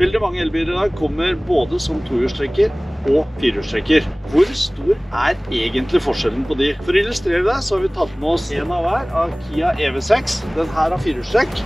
Veldig mange elbiler i dag kommer både som tohjulstrekker og firehjulstrekker. Hvor stor er egentlig forskjellen på de? For å illustrere det, så har vi tatt med oss en av hver av Kia EV6. Den her har firehjulstrekk,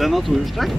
den har tohjulstrekk.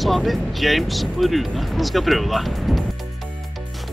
Så har vi James og Rune som skal prøve det.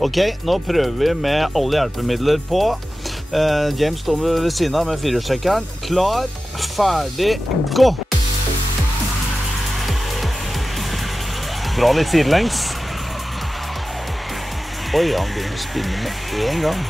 Ok, nå prøver vi med alle hjelpemidler på. Eh, James står ved siden av med firehjulstrekkeren. Klar, ferdig, gå! Dra litt sidelengs. Oi, han begynner å spinne med én gang.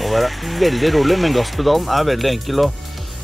Må være veldig rolig, men gasspedalen er veldig enkel å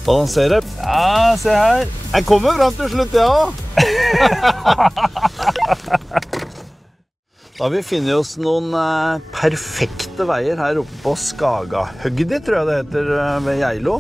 balansere. Ja, se her. Jeg kommer fram til slutt, jeg ja. Da har vi funnet oss noen eh, perfekte veier her oppe på Skagahøgdi, tror jeg det heter eh, ved Geilo.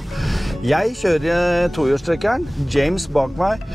Jeg kjører tohjulstrekkeren, James bak meg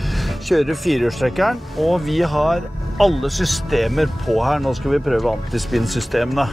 kjører firehjulstrekkeren, og vi har alle systemer på her. Nå skal vi prøve antispinn-systemene.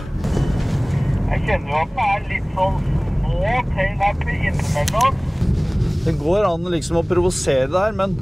Jeg kjenner jo at det er litt sånn små tailhappy innimellom. Det går an liksom å provosere det her, men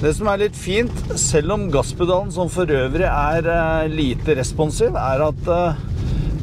det som er litt fint, selv om gasspedalen som for øvrig er eh, lite responsiv, er at eh,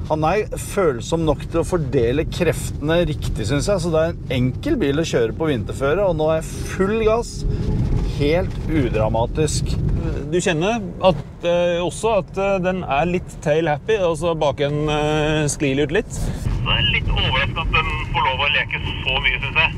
han er følsom nok til å fordele kreftene riktig, syns jeg. Så det er en enkel bil å kjøre på vinterføre, og nå er jeg full gass. Helt udramatisk. Du kjenner at, eh, også at eh, den er litt tail happy, altså baken eh, sklir ut litt. Det er litt overraskende at den får lov å leke så mye, syns jeg.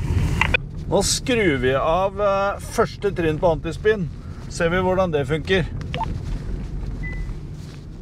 Nå skrur vi av eh, første trinn på antispinn. Ser vi hvordan det funker.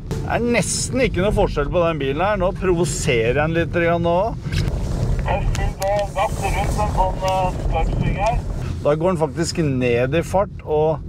Det er nesten ikke noe forskjell på den bilen her. Nå provoserer jeg den litt grann nå. Da går den faktisk ned i fart, og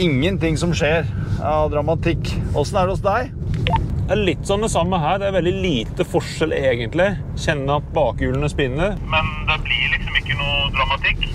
ingenting som skjer av dramatikk. Åssen er det hos deg? Det er litt sånn det samme her. Det er veldig lite forskjell, egentlig. Kjenne at bakhjulene spinner. Men det blir liksom ikke noe dramatikk.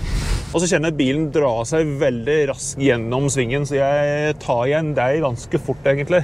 Og så kjenner jeg bilen dra seg veldig raskt gjennom svingen, så jeg tar igjen deg ganske fort, egentlig.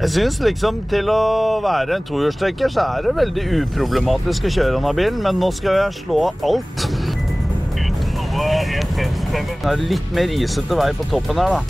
Jeg syns liksom til å være en tohjulstrekker, så er det veldig uproblematisk å kjøre denne bilen, men nå skal jeg slå av alt. Det er litt mer isete vei på toppen her, da.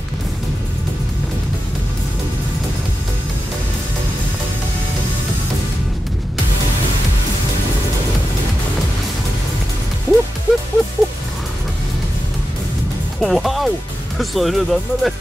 Wow! Så du den, eller?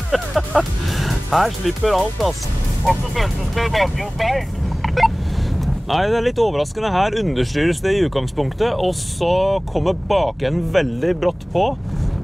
Her slipper alt, altså. Og så føltes det deg? Nei, det er litt overraskende. Her understyres det i utgangspunktet, og så kommer bakenden veldig brått på,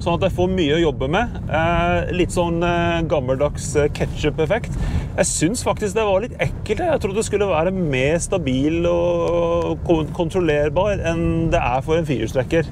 sånn at jeg får mye å jobbe med. Eh, litt sånn eh, gammeldags eh, ketchup-effekt. Jeg syns faktisk det var litt ekkelt. Jeg trodde det skulle være mer stabil og kontrollerbar enn det er for en firehjulstrekker.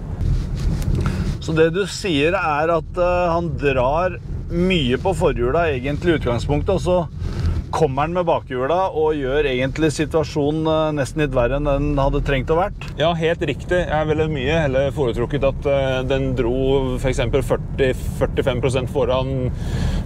Så det du sier er at eh, han drar mye på forhjula egentlig i utgangspunktet, og så kommer han med bakhjula og gjør egentlig situasjonen eh, nesten litt verre enn den hadde trengt å vært. Ja, helt riktig. Jeg ville mye heller foretrukket at eh, den dro f.eks. 40-45% foran,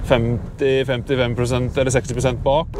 50-55% eller 60% bak.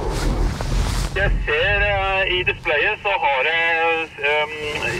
Jeg ser i displayet så har jeg um,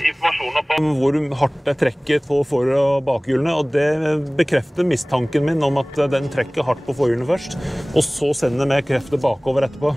informasjon om hvor hardt det trekker på for- og bakhjulene, og det bekrefter mistanken min om at den trekker hardt på forhjulene først, og så sender mer krefter bakover etterpå.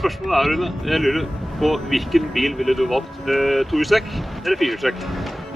Spørsmålet er, Rune, jeg lurer på hvilken bil ville du valgt? Eh, Tohjulstrekk eller firehjulstrekk?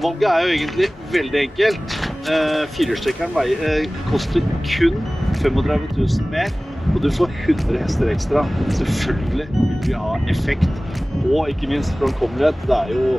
Valget er jo egentlig veldig enkelt. Eh, Firehjulstrekkeren eh, koster kun 35 000 mer, og du får 100 hester ekstra. Selvfølgelig vil vi ha effekt, og ikke minst framkommelighet. Det er jo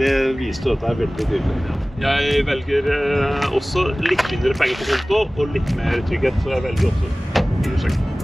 Det viste jo at det er veldig tydelig. Jeg velger eh, også litt mindre penger på konto og litt mer trygghet, så jeg velger også firehjulstrekk.